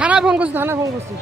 থানায় ফোন করছি থানায় ফোন করছি।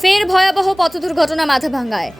ফের ভয়াবহ পথ দুর্ঘটনা মাথাভাঙ্গায়।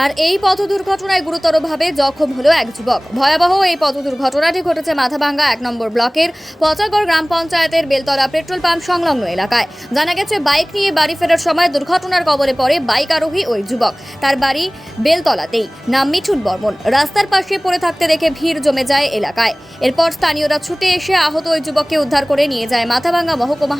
আর এই পথ দুর্ঘটনায় গুরুতরভাবে জখম হলো এক যুবক। ভয়াবহ এই পথ দুর্ঘটনাটি ঘটেছে মাথাভাঙ্গা এক নম্বর ব্লকের পচাগড় গ্রাম পঞ্চায়েতের বেলতলা পেট্রোল পাম্প সংলগ্ন এলাকায়। জানা গেছে, বাইক নিয়ে বাড়ি ফেরার সময় দুর্ঘটনার কবলে পড়ে বাইক আরোহী ওই যুবক। তার বাড়ি বেলতলাতেই, নাম মিঠুন বর্মন। রাস্তার পাশে পড়ে থাকতে দেখে ভিড় জমে যায় এলাকায়। এরপর স্থানীয়রা ছুটে এসে আহত ওই যুবককে উদ্ধার করে নিয়ে যায় মাথাভাঙ্গা মহকুমা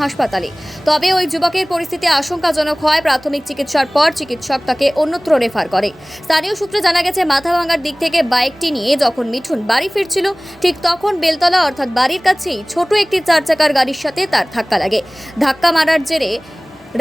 হাসপাতালে। তবে ওই যুবকের পরিস্থিতি আশঙ্কাজনক হয় প্রাথমিক চিকিৎসার পর চিকিৎসক তাকে অন্যত্র রেফার করে। স্থানীয় সূত্রে জানা গেছে মাথাভাঙ্গার দিক থেকে বাইকটি নিয়ে যখন মিঠুন বাড়ি ফিরছিল ঠিক তখন বেলতলা অর্থাৎ বাড়ির কাছেই ছোট একটি চার চাকার গাড়ির সাথে তার ধাক্কা লাগে। ধাক্কা মারার জেরে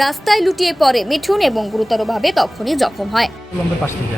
রাস্তায় লুটিয়ে পড়ে মিঠুন এবং গুরুতরভাবে তখনই জখম হয়। লম্বের পাশ থেকে।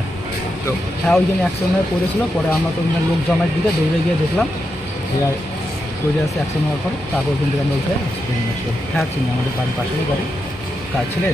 হ্যাঁ ওই জন্য হয়ে পড়েছিল পরে আমরা তো লোক জমায়েত দিকে দৌড়ে গিয়ে দেখলাম। পড়ে হওয়ার পরে তারপর থেকে আমরা উঠে হ্যাঁ চিনি আমাদের বাড়ির কার ছেলে?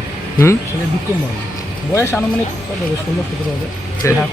বিক্রম বর্মা বয়স আনুমানিক কত হবে? ষোলো সতেরো হবে। হ্যাঁ?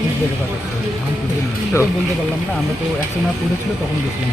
তো বলতে পারলাম না। আমরা তো অ্যাক্সিডেন্ট না পড়েছিল তখন দেখলাম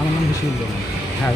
আমার নাম বর্মা হ্যাঁ।